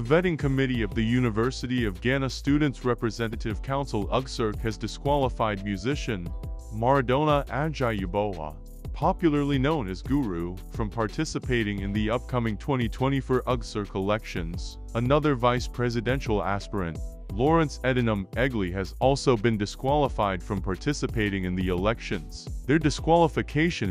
vetting committee of the University of Ghana Students Representative Council UG SRC has disqualified musician Maradona Ajayi-Boa, popularly known as Guru, from participating in the upcoming 2024 UG SRC elections. Another vice presidential aspirant, Lawrence Edinam Egli has also been disqualified from participating in the elections. Their disqualification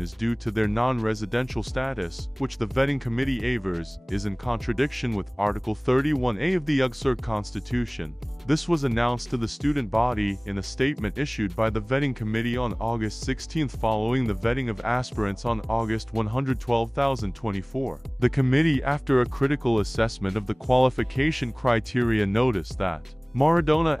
is due to their non-residential status, which the vetting committee avers is in contradiction with Article 31A of the UG SRC Constitution. This was announced to the student body in a statement issued by the vetting committee on August 16 following the vetting of aspirants on August 112,024. The committee, after a critical assessment of the qualification criteria noticed that Maradona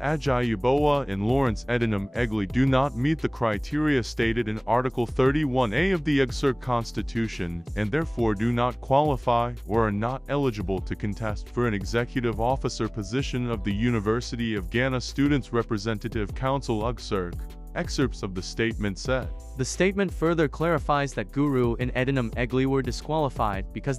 Ajayi-Boa and Lawrence Edinam Egli do not meet the criteria stated in Article 31A of the UG SRC Constitution and therefore do not qualify or are not eligible to contest for an executive officer position of the University of Ghana Students Representative Council UG SRC. Excerpts of the statement said. The statement further clarifies that Guru and Edinam Egli were disqualified because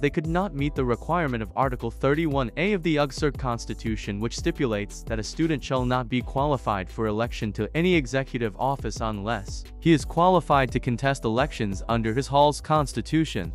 they could not meet the requirement of Article 31A of the UG SRC Constitution which stipulates that a student shall not be qualified for election to any executive office unless he is qualified to contest elections under his hall's constitution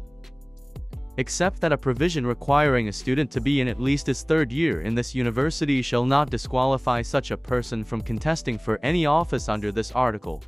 except that a provision requiring a student to be in at least his third year in this university shall not disqualify such a person from contesting for any office under this article.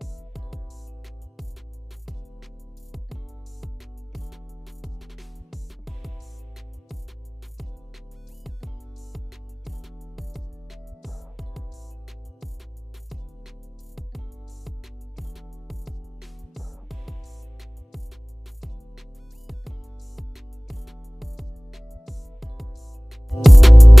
You